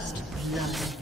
First blood.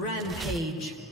Rampage.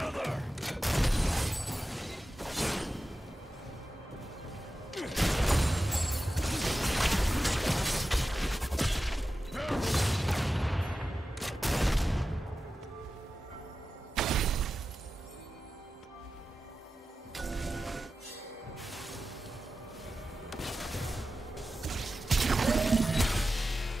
another!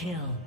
Kill.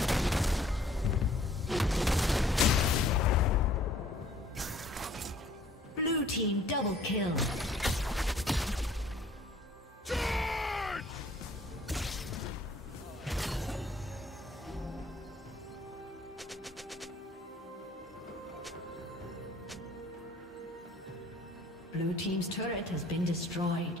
Team's turret has been destroyed.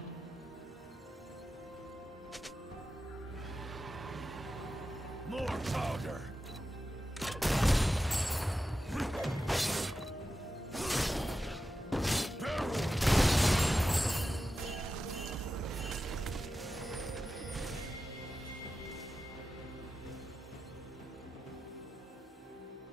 More powder!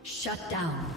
Shut down.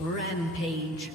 Rampage.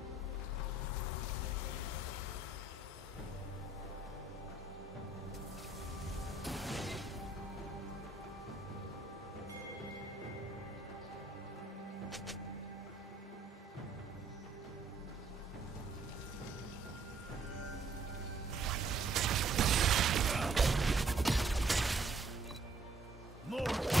Thank you.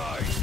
side!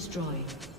destroyed.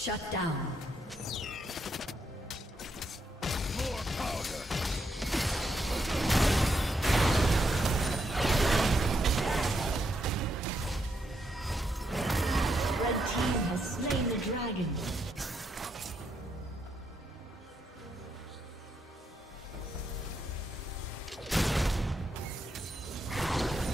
Shut down.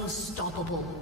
Unstoppable.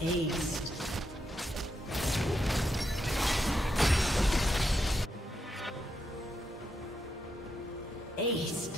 Aced. Aced.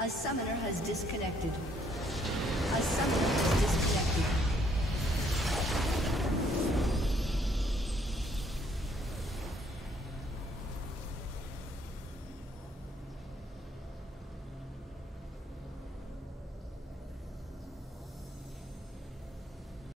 A summoner has disconnected. A summoner has disconnected.